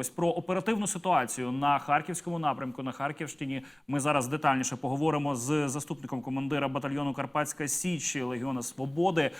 Ось про оперативну ситуацію на харківському напрямку на Харківщині. Ми зараз детальніше поговоримо з заступником командира батальйону Карпатська Січ Легіона Свободи Е,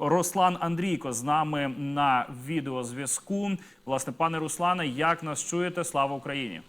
Руслан Андрійко з нами на відеозв'язку. Власне, пане Руслане, як нас чуєте? Слава Україні!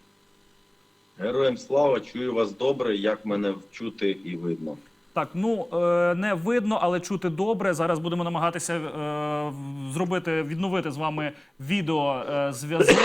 Героям слава, чую вас добре, як мене чути і видно. Так, ну е, не видно, але чути добре. Зараз будемо намагатися е, зробити, відновити з вами відеозв'язок.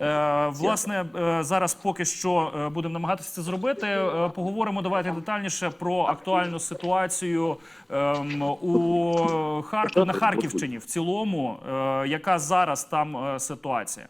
Е, власне, е, зараз поки що е, будемо намагатися це зробити. Е, поговоримо давайте детальніше про актуальну ситуацію ем, у Харків на Харківщині в цілому. Е, яка зараз там е, ситуація?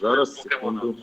Зараз, секунду.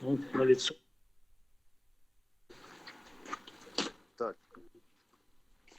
Ну, на лицо. так.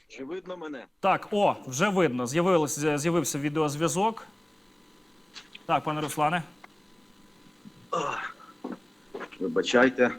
Чи видно мене? Так, о, вже видно. З'явилось з'явився відеозв'язок. Так, пане Руслане. Вибачайте.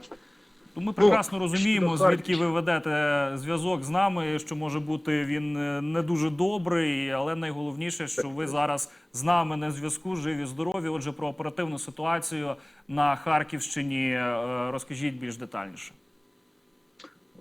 Ну, Ми прекрасно Ну, розуміємо, щодо звідки ви ведете зв'язок з нами, що може бути він е, не дуже добрий, але найголовніше, що ви зараз з нами на зв'язку, живі, здорові. Отже, про оперативну ситуацію на Харківщині е, розкажіть більш детальніше.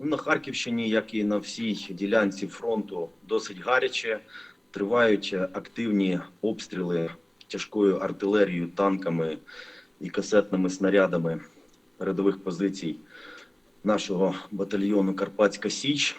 На Харківщині, як і на всій ділянці фронту, досить гаряче. Тривають активні обстріли тяжкою артилерією, танками і касетними снарядами передових позицій нашого батальйону Карпатська Січ.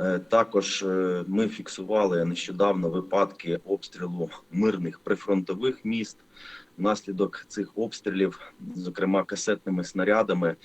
Е, Також е, ми фіксували нещодавно випадки обстрілу мирних прифронтових міст. Внаслідок цих обстрілів, зокрема касетними снарядами,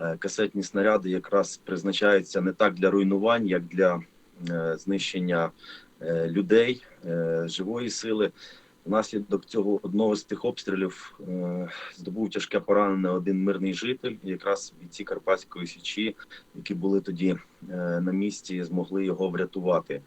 Е, касетні снаряди якраз призначаються не так для руйнувань, як для знищення людей, живої сили. Внаслідок цього одного з тих обстрілів е, здобув тяжке поранене один мирний житель. І Якраз бійці Карпатської січі, які були тоді е, на місці, змогли його врятувати.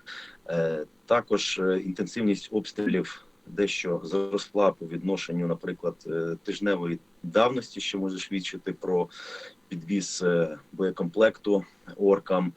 Е, Також е, інтенсивність обстрілів дещо зросла по відношенню, наприклад, е, тижневої давності, що може свідчити про підвіз е, боєкомплекту оркам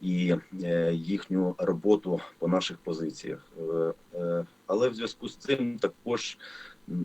і е, їхню роботу по наших позиціях. Е, е, Але в зв'язку з цим також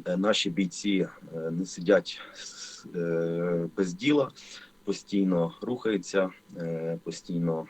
е, наші бійці е, не сидять е, без діла, постійно рухаються, постійно.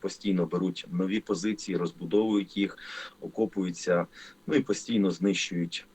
Постійно беруть нові позиції, розбудовують їх, окопуються, ну і постійно знищують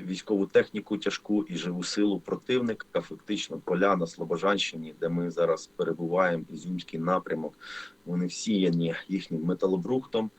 військову техніку тяжку і живу силу противника. Фактично, поля на Слобожанщині, де ми зараз перебуваємо, Ізюмський напрямок, вони всіяні їхнім металобрухтом,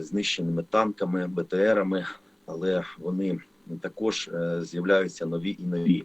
знищеними танками, БТРами, але вони також е, з'являються нові і нові.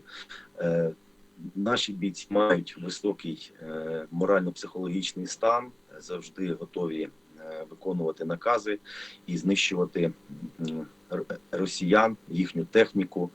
Е, Наші бійці мають високий е, морально-психологічний стан, завжди готові е, виконувати накази і знищувати росіян, їхню техніку.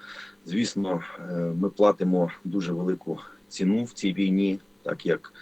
Звісно, е, ми платимо дуже велику ціну в цій війні, так як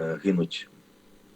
е, гинуть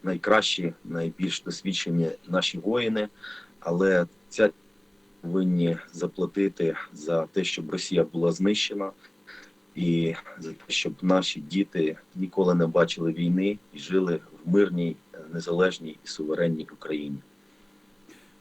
найкращі, найбільш досвідчені наші воїни, але ця повинні заплатити за те, щоб Росія була знищена, і за те, щоб наші діти ніколи не бачили війни і жили в мирній, незалежній і суверенній Україні.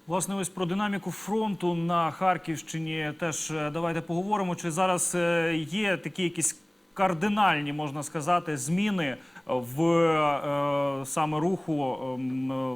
Власне, ось про динаміку фронту на Харківщині теж е, давайте поговоримо. Чи зараз е, є такі якісь кардинальні, можна сказати, зміни в е, саме руху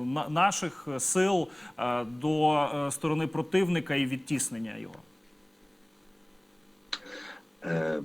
на- наших сил е, до е, сторони противника і відтіснення його? Е,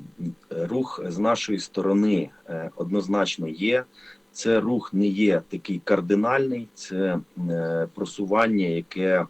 рух з нашої сторони е, однозначно є. Це рух не є такий кардинальний, це е, просування, яке е,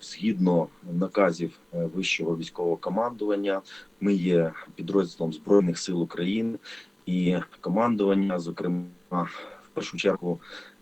згідно наказів е, вищого військового командування. Ми є підрозділом збройних сил України, і командування, зокрема, в першу чергу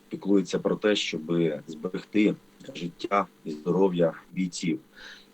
піклується про те, щоб зберегти життя і здоров'я бійців.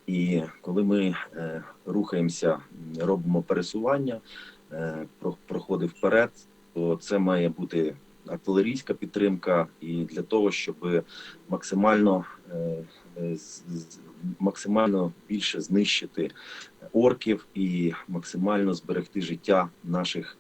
І коли ми е, рухаємося, робимо пересування, е, про- проходить вперед, то це має бути артилерійська підтримка, і для того, щоб максимально, е, е, максимально більше знищити орків і максимально зберегти життя наших,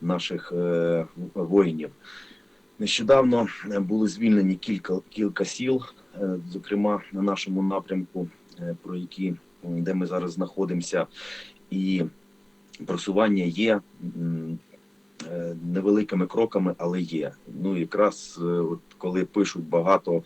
наших е, воїнів. Нещодавно е, були звільнені кілька кілька сіл, е, зокрема на нашому напрямку, е, про які де ми зараз знаходимося, і просування є е, невеликими кроками, але є. Ну якраз е, от коли пишуть багато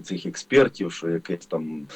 цих експертів, що якесь там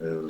е,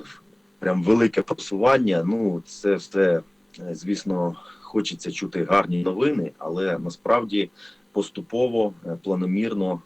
прям велике просування, ну це все, е, звісно, хочеться чути гарні новини, але насправді поступово, е, планомірно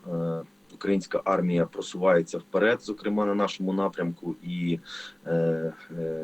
українська армія просувається вперед, зокрема на нашому напрямку, і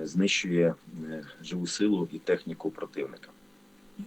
знищує живу силу і техніку противника.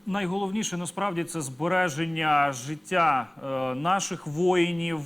Найголовніше насправді це збереження життя е, наших воїнів.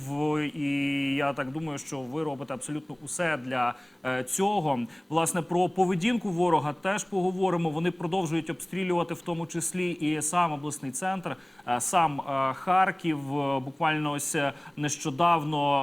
І я так думаю, що ви робите абсолютно усе для е, цього. Власне, про поведінку ворога теж поговоримо. Вони продовжують обстрілювати, в тому числі і сам обласний центр, е, сам е, Харків. Буквально ось нещодавно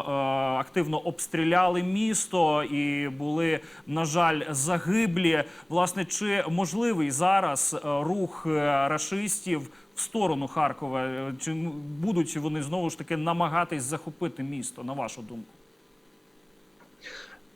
активно обстріляли місто і були, на жаль, загиблі. Власне, чи можливий зараз рух рашистів в сторону Харкова? Е, Чи будуть вони знову ж таки намагатись захопити місто, на вашу думку?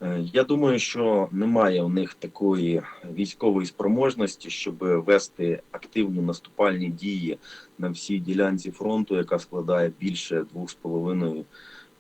Е, Я думаю, що немає у них такої військової спроможності, щоб вести активні наступальні дії на всій ділянці фронту, яка складає більше 2,5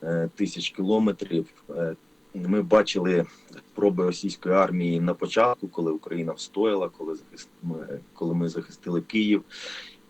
е, тисяч кілометрів. Ми бачили спроби російської армії на початку, коли Україна встояла, коли захист... коли ми захистили Київ,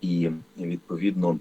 і відповідно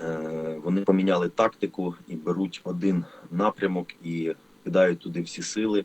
е, вони поміняли тактику і беруть один напрямок і кидають туди всі сили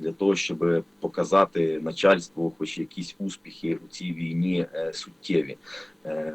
для того, щоб показати начальству, хоч якісь успіхи у цій війні е, суттєві. Е, е,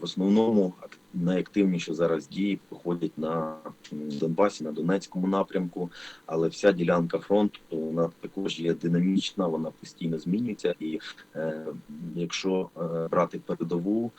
В основному ак- найактивніші зараз дії проходять на Донбасі, на Донецькому напрямку, але вся ділянка фронту вона також є динамічна, вона постійно змінюється. І е, якщо брати передову,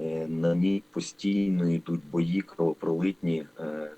е, на ній постійно йдуть бої кровопролитні. е,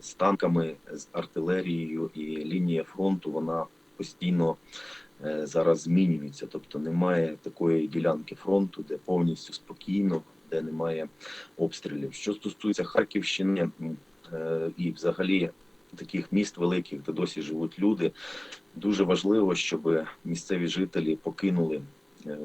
з танками, з артилерією і лінія фронту вона постійно е, зараз змінюється. Тобто немає такої ділянки фронту, де повністю спокійно, де немає обстрілів. Що стосується Харківщини е, і взагалі таких міст великих, де досі живуть люди, дуже важливо, щоб місцеві жителі покинули. е,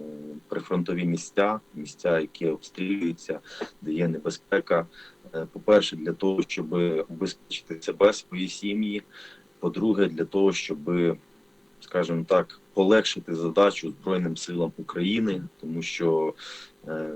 Прифронтові місця, місця, які обстрілюються, де є небезпека, по-перше, для того, щоб убезпечити себе, свої сім'ї. По-друге, для того, щоб, скажімо так, полегшити задачу Збройним силам України, тому що, е,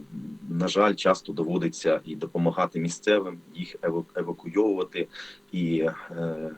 на жаль, часто доводиться і допомагати місцевим, їх ева- евакуйовувати і е,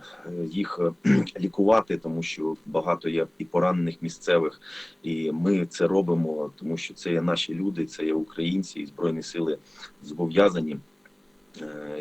їх е, лікувати, тому що багато є і поранених місцевих. І ми це робимо, тому що це є наші люди, це є українці, і збройні сили зобов'язані е,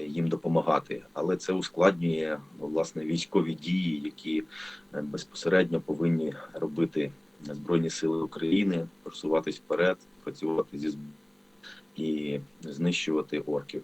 їм допомагати, але це ускладнює власне військові дії, які е, безпосередньо повинні робити збройні сили України, просуватись вперед, працювати зі і знищувати орків.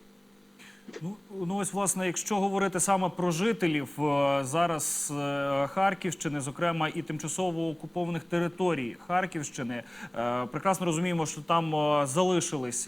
Ну, ну ось, власне, якщо говорити саме про жителів е, зараз е, Харківщини, зокрема і тимчасово окупованих територій Харківщини, е, прекрасно розуміємо, що там залишились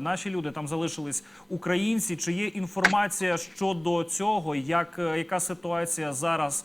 наші люди, там залишились українці. Чи є інформація щодо цього, як яка ситуація зараз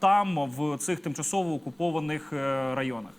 там, в цих тимчасово окупованих районах?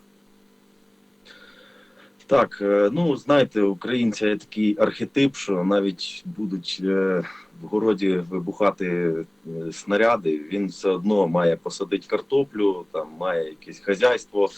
Так, е, ну знаєте, українця є такий архетип, що навіть будуть е, в городі вибухати е, снаряди, він все одно має посадити картоплю, там має якесь хазяйство,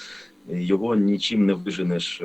його нічим не виженеш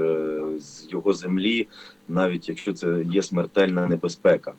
з його землі, навіть якщо це є смертельна небезпека.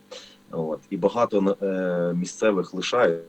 От і багато місцевих лишаються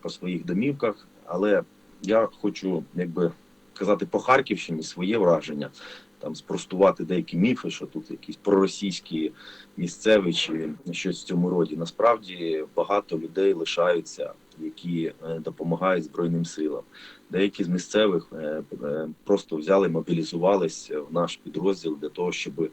по своїх домівках, але я хочу, якби казати по Харківщині своє враження там спростувати деякі міфи, що тут якісь проросійські місцеві чи щось в цьому роді. Насправді багато людей лишаються, які е, допомагають Збройним силам. Деякі з місцевих е, е, просто взяли, мобілізувались в наш підрозділ для того, щоб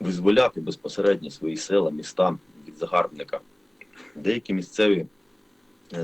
визволяти безпосередньо свої села, міста від загарбника. Деякі місцеві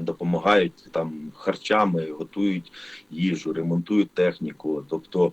допомагають там харчами, готують їжу, ремонтують техніку. Тобто,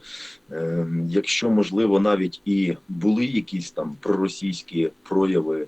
е, якщо можливо навіть і були якісь там проросійські прояви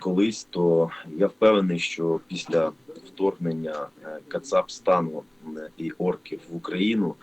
колись, то я впевнений, що після вторгнення е, Кацапстану е, і орків в Україну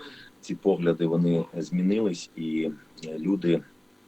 ці погляди вони змінились, і е, люди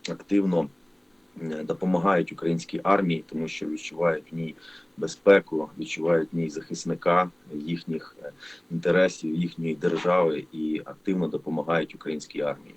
активно е, допомагають українській армії, тому що відчувають в ній безпеку, відчувають в ній захисника їхніх е, інтересів, їхньої держави і активно допомагають українській армії.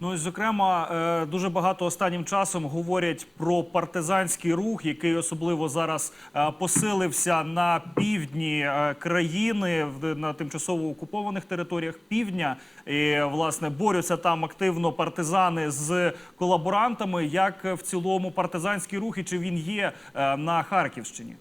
Ну і зокрема, е, дуже багато останнім часом говорять про партизанський рух, який особливо зараз е, посилився на півдні е, країни на тимчасово окупованих територіях півдня. І власне борються там активно партизани з колаборантами. Як в цілому партизанський рух і чи він є на Харківщині?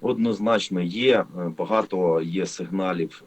Однозначно є багато є сигналів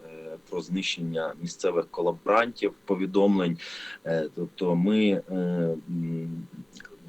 про знищення місцевих колаборантів, повідомлень. Е, Тобто, ми е,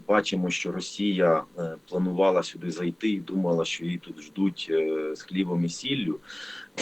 бачимо, що Росія е, планувала сюди зайти і думала, що її тут ждуть з хлібом і сіллю.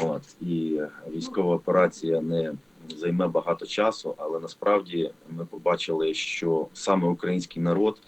От і військова операція не займе багато часу, але насправді ми побачили, що саме український народ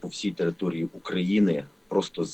по всій території України просто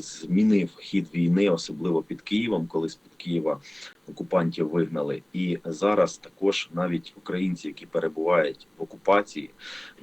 змінив хід війни, особливо під Києвом, коли з під Києва окупантів вигнали. І зараз також навіть українці, які перебувають в окупації,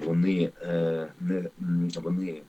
вони е, не вони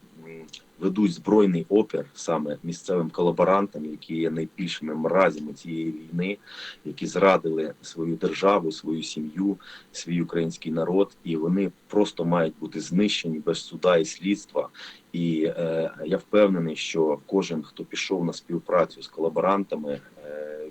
ведуть збройний опір саме місцевим колаборантам, які є найбільшими мразями цієї війни, які зрадили свою державу, свою сім'ю, свій український народ, і вони просто мають бути знищені без суда і слідства. І е, я впевнений, що кожен, хто пішов на співпрацю з колаборантами,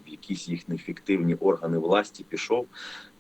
в якісь їхні фіктивні органи власті пішов,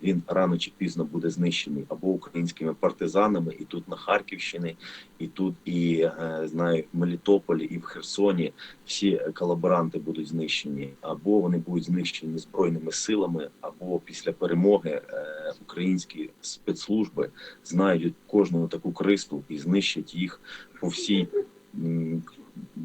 він рано чи пізно буде знищений або українськими партизанами, і тут на Харківщині, і тут, і е, знаю, в Мелітополі, і в Херсоні всі колаборанти будуть знищені, або вони будуть знищені збройними силами, або після перемоги е, українські спецслужби знайдуть кожну таку крису і знищать їх по всій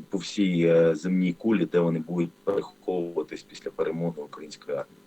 по всій е, земній кулі, де вони будуть переховуватись після перемоги української армії.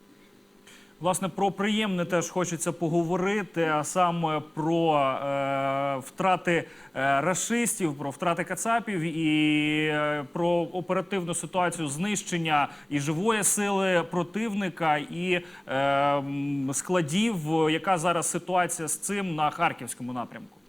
Власне, про приємне теж хочеться поговорити, а саме про е, втрати е, рашистів, про втрати кацапів і е, про оперативну ситуацію знищення і живої сили противника, і е, складів. Яка зараз ситуація з цим на харківському напрямку?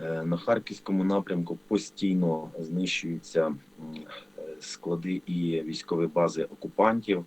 Е, На харківському напрямку постійно знищуються е, склади і військові бази окупантів.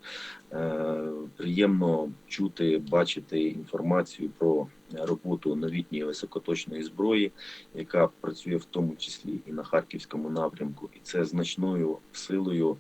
Е, Приємно чути, бачити інформацію про роботу новітньої високоточної зброї, яка працює в тому числі і на харківському напрямку, і це значною силою.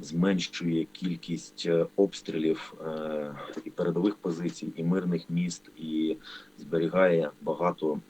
Зменшує кількість обстрілів і передових позицій, і мирних міст, і зберігає багато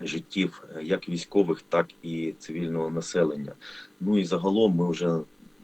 життів е, як військових, так і цивільного населення. Ну і загалом ми вже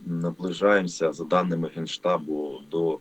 наближаємося за даними генштабу до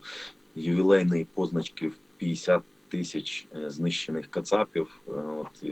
ювілейної позначки в 50 тисяч е, знищених кацапів. Е, От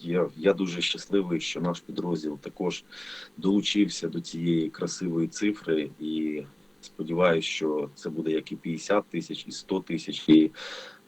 я, я дуже щасливий, що наш підрозділ також долучився до цієї красивої цифри і. Сподіваюся, що це буде як і 50 тисяч, і 100 тисяч, і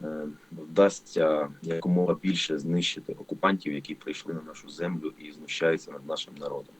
е, вдасться якомога більше знищити окупантів, які прийшли на нашу землю і знущаються над нашим народом.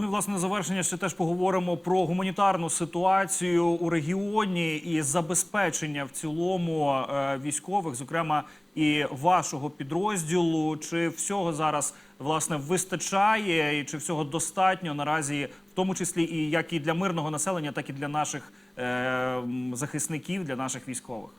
Ну і власне на завершення ще теж поговоримо про гуманітарну ситуацію у регіоні і забезпечення в цілому е, військових, зокрема і вашого підрозділу. Чи всього зараз власне вистачає, і чи всього достатньо наразі, тому числі і як і для мирного населення, так і для наших е, захисників, для наших військових?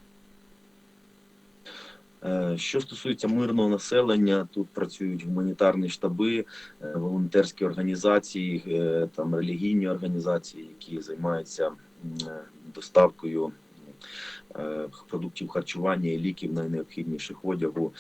Е, Що стосується мирного населення, тут працюють гуманітарні штаби, е, волонтерські організації, е, там релігійні організації, які займаються доставкою продуктів харчування і ліків найнеобхідніших одягу.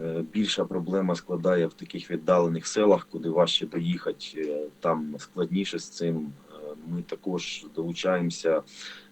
Е, Більша проблема складає в таких віддалених селах, куди важче доїхати. е, Там складніше з цим. Е, Ми також долучаємося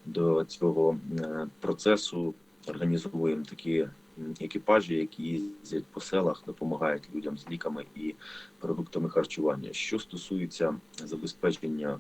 до цього процесу, організовуємо такі екіпажі, які їздять по селах, допомагають людям з ліками і продуктами харчування. Що стосується забезпечення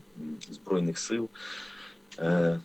збройних сил,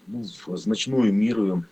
ну, значною мірою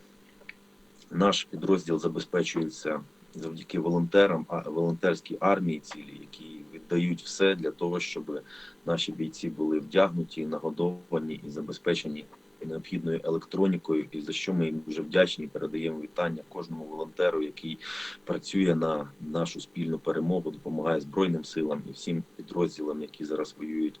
наш підрозділ забезпечується завдяки волонтерам, а волонтерській армії цілі, які віддають все для того, щоб наші бійці були вдягнуті, нагодовані і забезпечені необхідною електронікою, і за що ми їм дуже вдячні. Передаємо вітання кожному волонтеру, який працює на нашу спільну перемогу, допомагає збройним силам і всім підрозділам, які зараз воюють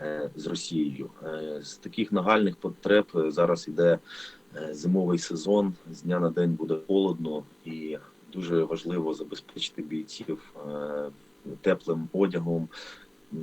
е, з Росією. Е, З таких нагальних потреб е, зараз іде зимовий сезон. З дня на день буде холодно і дуже важливо забезпечити бійців е, теплим одягом.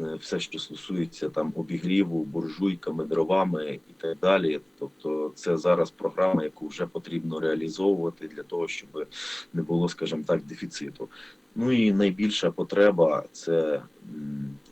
е, Все, що стосується там обігріву, буржуйками, дровами і так далі. Тобто, це зараз програма, яку вже потрібно реалізовувати для того, щоб не було, скажімо так, дефіциту. Ну і найбільша потреба це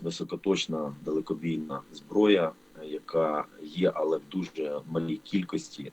високоточна далекобійна зброя, яка є, але в дуже малій кількості.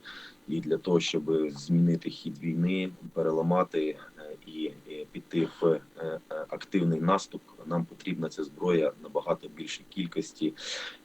І для того, щоб змінити хід війни, переламати е, і, піти в е, активний наступ, нам потрібна ця зброя набагато більшій кількості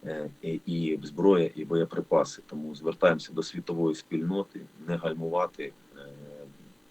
е, і- зброя, і боєприпаси. Тому звертаємося до світової спільноти, не гальмувати.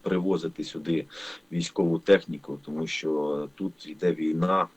Привозити сюди військову техніку, тому що тут йде війна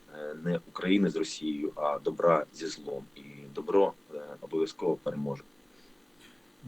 не України з Росією, а добра зі злом, і добро обов'язково переможе.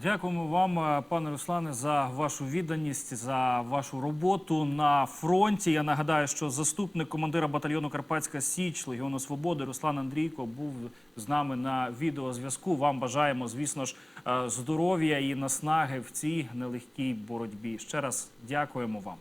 Дякуємо вам, е, пане Руслане, за вашу відданість, за вашу роботу на фронті. Я нагадаю, що заступник командира батальйону Карпатська Січ Легіону Свободи Руслан Андрійко був з нами на відеозв'язку. Вам бажаємо, звісно ж, е, здоров'я і наснаги в цій нелегкій боротьбі. Ще раз дякуємо вам.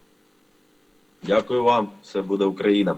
Дякую вам, все буде Україна.